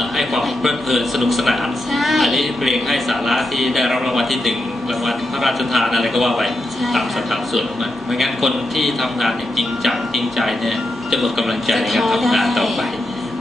อ่อให้ความเพลิดเพลินสนุกสนานใช่อันนี้เพลงให้สาระที่ได้รับรางวัลที่หนึ่งรางวัลพระราชทานอะไรก็ว่าไปใช่ตามสถานส่วนของมันไม่งั้นคนที่ทำงานอย่างจริงจังจริงใจเนี่ยจะหมดกำลังใจในการทำงานต่อไป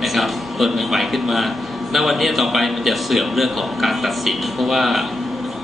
นะครับเปิดใหม่ๆขึ้นมาณวันนี้ต่อไปมันจะเสื่อมเรื่องของการตัดสิน เพราะว่า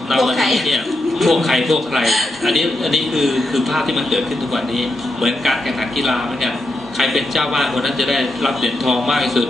ณวันนี้เนี่ยพวกใครพวกใคร อันนี้อันนี้คือคือภาพที่มันเกิดขึ้นทุกวันนี้ เหมือนการแข่งขันกีฬาเหมือนกันใครเป็นเจ้าบ้านคนนั้นจะได้รับเหรียญทองมากที่สุด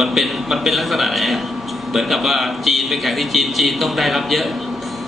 มันเป็นมันเป็นลักษณะไหนอะเหมือนกับว่าจีนไปแข่งที่จีนจีนต้องได้รับเยอะ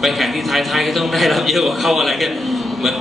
ไปแข่งที่ไทยไทยก็ต้องได้รับเยอะกว่าเขาอะไรกันเหมือน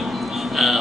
เอ่อ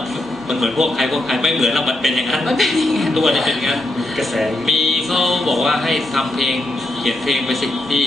มันเหมือนพวกใครพวกใครไม่เหมือนเรามันเป็นอย่างนั้นมันเป็นอย่างนั้นทุกวันนี้เป็นอย่างนั้นกระแสมีเขาบอกว่าให้ทำเพลงเขียนเพลงไปสิที่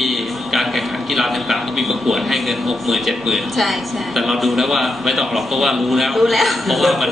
การแข่งขัน กีฬาต่างๆที่มีประกวดให้เงินหกหมื่นเจ็ดหมื่นใช่ใช่แต่เราดูแล้วว่าไม่ต้องหรอกเพราะว่ารู้แล้ว รู้แล้ว เพราะว่ามัน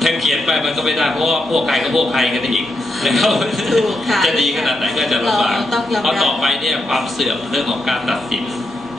แทงเขียนไปมันก็ไม่ได้เพราะว่าพวกใครก็พวกใครกันอีกนะครับถูกค่ะจะดีขนาดไหนก็จะลำบากเราต้องยอมรับเพราะต่อไปเนี่ยความเสื่อมเรื่องของการตัดสิน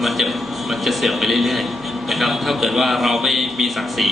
มันจะมันจะเสื่อมไปเรื่อยๆนะครับถ้าเกิดว่าเราไม่มีศักดิ์ศรี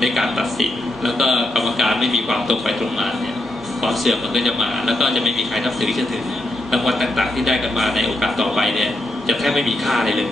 ในการตัดสิน แล้วก็กรรมการไม่มีความตรงไปตรงมาเนี่ยความเสื่อมมันก็จะมา แล้วก็จะไม่มีใครนับถือเชื่อถือ รางวัลต่างๆ ที่ได้กันมาในโอกาสต่อไปเนี่ย จะแทบไม่มีค่าเลยเลย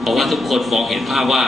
เพราะว่าทุกคนมองเห็นภาพว่า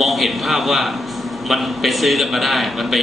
มองเห็นภาพว่ามันไปซื้อกันมาได้ มันไป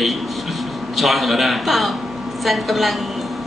ช้อนกันมาได้ เปล่าซันกำลัง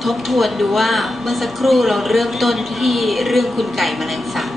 ทบทวนดูว่าเมื่อสักครู่เราเริ่มต้นที่เรื่องคุณไก่แมลงสาบ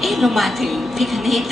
เอ๊ะเรามาถึงพิคเนต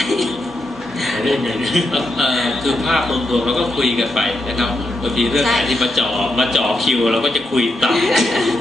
ได้ยังไงเนี่ยเอ่อเอ่อคือภาพรวมๆเราก็คุยกันไปนะครับบางทีเรื่องไหนที่มาจ่อมาจ่อคิวเราก็จะคุยตาม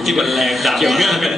ที่มันแรงดันเกี่ยวเนื่องกัน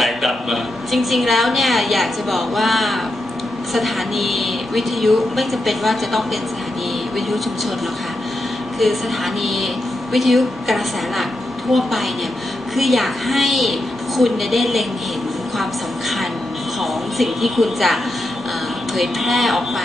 แรงดันมาจริง ๆแล้วเนี่ยอยากจะบอกว่าสถานีวิทยุไม่จำเป็นว่าจะต้องเป็นสถานีวิทยุชุมชนหรอกค่ะคือสถานีวิทยุกระแสหลักทั่วไปเนี่ยคืออยากให้คุณเนี่ยได้เล็งเห็นความสำคัญของสิ่งที่คุณจะ เผยแพร่ออกไป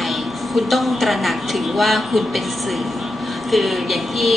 คุณต้องตระหนักถึงว่าคุณเป็นสื่อ คืออย่างที่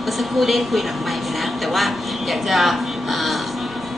เมื่อสักครู่ได้คุยหลังไมค์ไปแล้ว แต่ว่าอยากจะ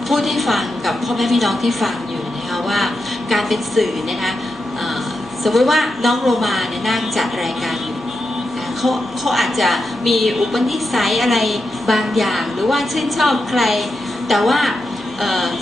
พูดให้ฟังกับพ่อแม่พี่น้องที่ฟังอยู่นะคะว่าการเป็นสื่อเนยนะคะสมมติว่าน้องโรมาเนี่ยนั่งจัดรายการอยู่นะเขาเขาอาจจะมีอุปนิสัยอะไรบางอย่าง หรือว่าชื่นชอบใคร แต่ว่า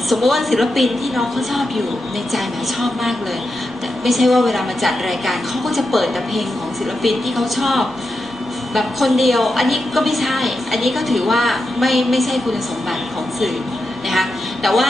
สมมติว่าศิลปินที่น้องเขาชอบอยู่ในใจแหมชอบมากเลย แต่ไม่ใช่ว่าเวลามาจัดรายการเขาก็จะเปิดแต่เพลงของศิลปินที่เขาชอบ แบบคนเดียว อันนี้ก็ไม่ใช่ อันนี้ก็ถือว่าไม่ไม่ใช่คุณสมบัติของสื่อนะคะแต่ว่า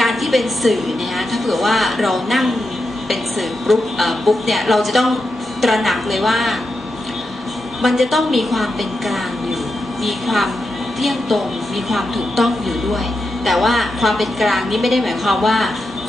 การที่เป็นสื่อนะคะถ้าเผื่อว่าเรานั่งเป็นสื่อปุ๊บปุ๊บเนี่ยเราจะต้องตระหนักเลยว่า มันจะต้องมีความเป็นกลางอยู่ มีความเที่ยงตรง มีความถูกต้องอยู่ด้วย แต่ว่าความเป็นกลางนี้ไม่ได้หมายความว่า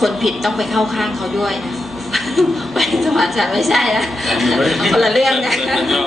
คนผิดต้องไปเข้าข้างเขาด้วยนะไปสมานฉันท์ไม่ใช่นะคนละเรื่องนะเรา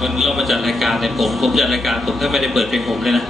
วันเรามาจัดรายการในยผมผมจัดรายการผมแทบไม่ได้เปิดเพลงผมเลยนะ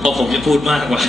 เพราะผมจะพูดมากกว่า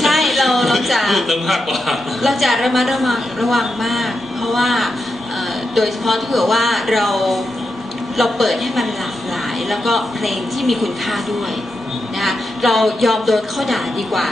ใช่เราเราจะพูดซะมากกว่า เราจะระมัดระวังระวังมาก เพราะว่าเอ่อโดยเฉพาะถ้าเผื่อว่าเราเราเปิดให้มันหลากหลาย แล้วก็เพลงที่มีคุณค่าด้วย นะคะเรายอมโดนเข้าด่าดีกว่า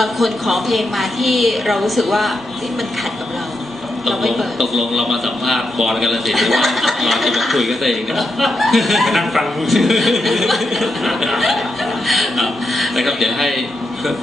บางคนขอเพลงมาที่เรารู้สึกว่าเฮ้ยมันขัดกับเรา ตเรากลไม่งเปิด ตกลงเรามาสัมภาษณ์บอลกันละสิหรือว่าเราจะมาคุยกันเองเนี่ย นั่งฟังมืออะนะครับเดี๋ยวให้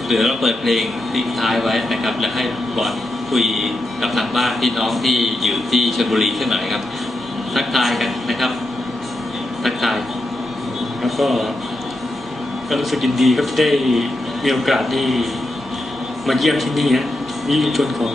เดี๋ยวเราเปิดเพลงทิ้งท้ายไว้นะครับ แล้วให้บอลคุยกับทางบ้านพี่น้องที่อยู่ที่ชลบุรีสักหน่อยครับ ทักทายกันนะครับ ทักทาย แล้วก็ ก็รู้สึกยินดีครับที่ได้มีโอกาสได้มาเยี่ยมที่นี่ฮะนี่ชุมชนของ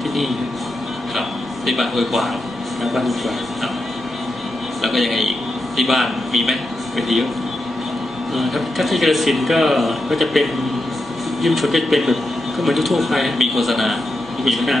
ที่นี่นะครับที่บ้านห้วยขวางแล้วบ้านดีกว่าครับ แล้วก็ยังไงอีกที่บ้านมีไหมวิทยุเอ่อถ้าถ้าที่กระสินธุ์ก็ก็จะเป็นยิ่มชนก็จะเป็นแบบก็เหมือนทั่วๆไปมีโฆษณามีหน้า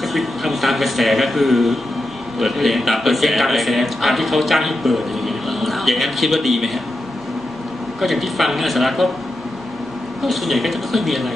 ก็คือทำตามกระแสก็คือ เปิดเพลงตามเปิดเพลงตามกระแสอ๋อตามที่เขาจ้างให้เปิดอย่างเงี้ย อย่างนั้นคิดว่าดีไหมฮะก็อย่างที่ฟังเนี่ยสาระก็ก็ส่วนใหญ่ก็จะไม่ค่อยมีอะไร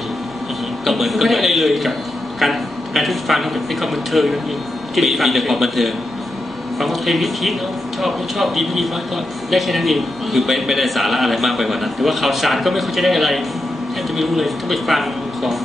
ก็เหมือนก็ไม่เหได้มือนอะไรเลยกับการการที่ฟังแบบเป็นความบันเทิงนั่นเองที่มีฟังมีแต่ความบันเทิงฟังว่าเพลงนี้คิดแล้วชอบไม่ชอบดีไม่ดีฟังก็ได้แค่นั้นเองคือไม่ไม่ได้สาระอะไรมากไปกว่านั้นแต่ว่าข่าวสารก็ไม่ค่อยจะได้อะไรแทบจะไม่รู้เลยต้องไปฟังของ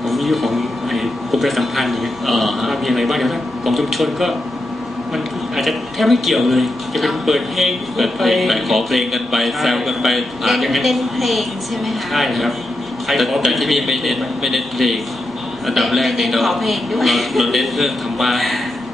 ของวิทยุของไอ้กรมประชาสัมพันธ์อย่างเงี้ยอ๋อฮะว่ามีอะไรบ้างอย่างถ้าของชุมชนก็ มันอาจจะแทบไม่เกี่ยวเลย จะเป็นเปิดเพลงเปิดเพลงไปขอเพลงกันไปแซวกันไปผ่านเน้นอย่างนั้นเน้นเพลงใช่ไหมคะใช่ครับใครแต่ขอแต่ที่นี่ไม่เน้นไม่เน้นเพลงอันดับแรกเน้นี่นเราขอเพลงด้วยเราเราเน้นเรื่องธรรมะ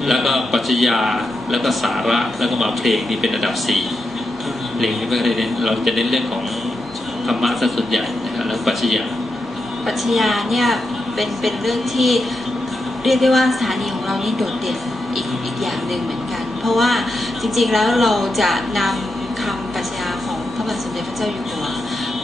แล้วก็ปรัชญาแล้วก็สาระแล้วก็มาเพลงนี่เป็นอันดับสี่เพลงนี่ไม่ได้เน้นเราจะเน้นเรื่องของธรรมะซะส่วนใหญ่นะครับแล้วปรัชญาปรัชญาเนี่ยเป็นเป็นเรื่องที่ เรียกได้ว่าสถานีของเรานี่โดดเด่นอีกอีกอย่างหนึ่งเหมือนกัน เพราะว่าจริงๆแล้วเราจะนำคำปรัชญาของพระบาทสมเด็จพระเจ้าอยู่หัว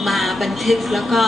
มาบันทึกแล้วก็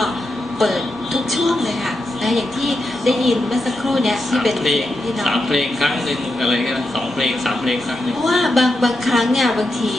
เปิดทุกช่วงเลยค่ะนะอย่างที่ได้ยินเมื่อสักครู่เนี้ยที่สามเป็นเพลเสีงยงที่น้อสางมเพลงครั้งหนึ่งอะไรกันสองเพลงสามเพลงครั้งหนึ่งเพราะว่าบางบางครั้งเนี่ยบางที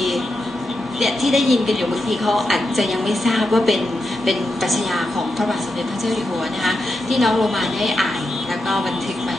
เนี่ยที่ได้ยินกันอยู่บางทีเขาอาจจะยังไม่ทราบว่าเป็นเป็นปรัชญาของพระบาทสมเด็จพระเจ้าอยู่หัวนะคะที่น้องโรมาได้อ่านแล้วก็บันทึกไป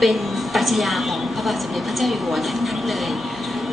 เป็นปรัชญาของพระบาทสมเด็จพระเจ้าอยู่หัวทั้งนั้นเลย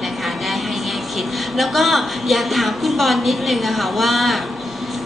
นะคะได้ให้แง่คิด แล้วก็อยากถามคุณบอลนิดนึงนะคะว่า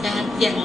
นะคะอย่าง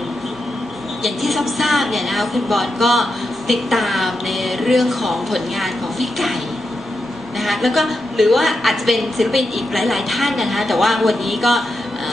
อย่างที่ทราบๆเนี่ยนะคะคุณบอลก็ติดตามในเรื่องของผลงานของพี่ไก่นะคะแล้วก็หรือว่าอาจจะเป็นศิลปินอีกหลาย ๆ ท่านนะคะแต่ว่าวันนี้ก็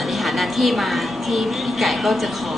ในฐานะที่มาที่พี่ไก่ก็จะขอ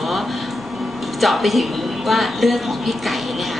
เจาะไปถึงว่าเรื่องของพี่ไก่เนี่ยค่ะนะคะ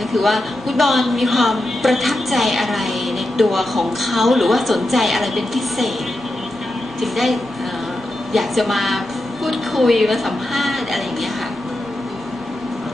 ก็คือว่าคุณบอลมีความประทับใจอะไรในตัวของเขาหรือว่าสนใจอะไรเป็นพิเศษ ถึงได้เอ่อยากจะมาพูดคุยมาสัมภาษณ์อะไรอย่างเงี้ยค่ะ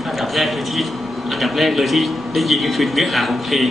อันดับแรกเลยที่อันดับแรกเลยที่ได้ยินก็คือเนื้อหาของเพลง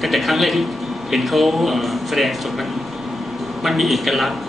ตั้งแต่ครั้งแรกที่เห็นเขาเแสดงสดมันมันมีเอกลักษณ์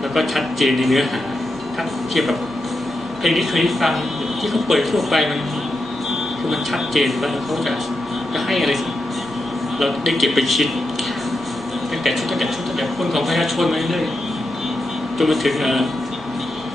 แล้วก็ชัดเจนในเนื้อหาถ้าเทียบกับเพลงที่เคยฟังที่เขาเปิดทั่วไปมัน คือมันชัดเจนว่าเขาจะจะให้อะไร เราได้เก็บไปคิดค่ะตั้งแต่ชุดตั้งแต่ชุดตั้งแต่คนของประชาชนมาเรื่อยๆจนมาถึงเอ่อ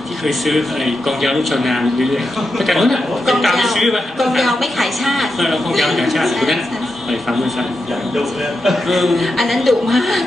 ที่เคยซื้อไอ้กองยาวลูกชาวนาเรื่อยๆตั้งแต่นั้นน่ะก็ตามไปซื้อมากองยาวไม่ขายชาติเออกองยาวอย่างชาติคนนั้นไปฟังเมื่อสักอย่างดุเลยเอออันนั้นดุมาก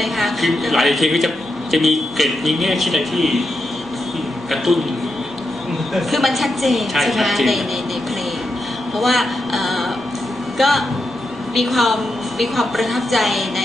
นะคะคือหลายเพลงก็จะจะมีเกร็ดยิงแง่คิดอะไรที่อืมกระตุ้น คือมันชัดเจนใช่ใช่ไหมชัดเจนในในในเพลง เพราะว่าก็มีความมีความประทับใจใน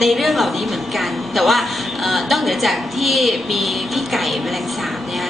ในเรื่องเหล่านี้เหมือนกัน แต่ว่าเอ่อนอกเหนือจากที่มีพี่ไก่แมลงสาบเนี่ย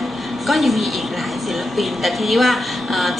ก็ยังมีอีกหลายศิลปิน แต่ทีนี้ว่า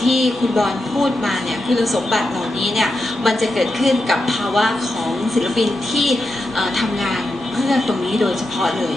ที่คุณบอลพูดมาเนี่ยคุณสมบัติเหล่านี้เนี่ยมันจะเกิดขึ้นกับภาวะของศิลปินที่ทำงานเพื่อตรงนี้โดยเฉพาะเลย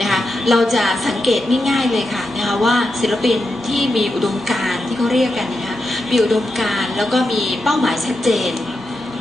นะคะเราจะสังเกตง่ายๆเลยค่ะนะคะว่าศิลปินที่มีอุดมการณ์ที่เขาเรียกกันนะคะ มีอุดมการแล้วก็มีเป้าหมายชัดเจน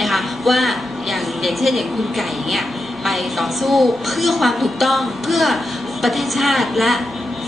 นะคะว่าอย่างอย่างเช่นอย่างคุณไก่เนี่ยไปต่อสู้เพื่อความถูกต้องเพื่อประเทศชาติและ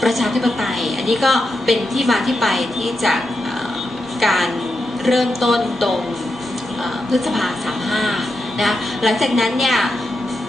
ประชาธิปไตย อันนี้ก็เป็นที่มาที่ไปที่จะเอ่อการเริ่มต้นตรงพฤษภาสามห้านะหลังจากนั้นเนี่ย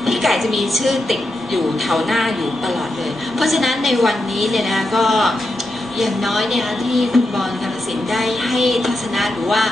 พี่ไก่จะมีชื่อติดอยู่แถวหน้าอยู่ตลอดเลย เพราะฉะนั้นในวันนี้เนี่ยนะคะก็ อย่างน้อยเนี่ยที่คุณบอลกาลสินได้ให้ทัศนะหรือว่า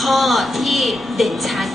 ข้อที่เด่นชัด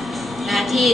นะที่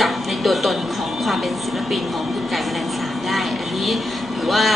จับในตัวตนของความเป็นศิลปินของคุณไก่แมลงสาบได้ อันนี้ถือว่า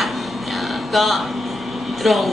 ก็ตรง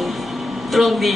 ตรงดี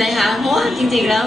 นะคะเพราะว่าจริงๆแล้ว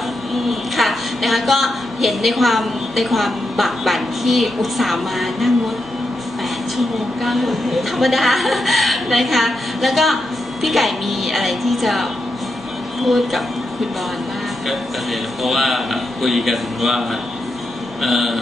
ค่ะนะคะก็เห็นในความในความบักบั่นที่อุตส่าห์มานั่งรถ8ชั่วโมง9ชั่วโมงธรรมดานะคะ แล้วก็ พี่ไก่มีอะไรที่จะพูดกับคุณบอลบ้างก็ก็เลยเพราะว่าคุยกันว่าเอ่อ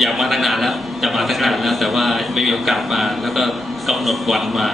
อยากมาตั้งนานแล้วจะมาตั้งนานแล้ว แต่ว่าไม่มีโอกาสมา แล้วก็กำหนดวันมา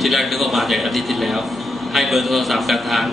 ที่แรกนึกว่ามาจากอาทิตย์ที่แล้ว ให้เบอร์โทรศัพท์กันทาง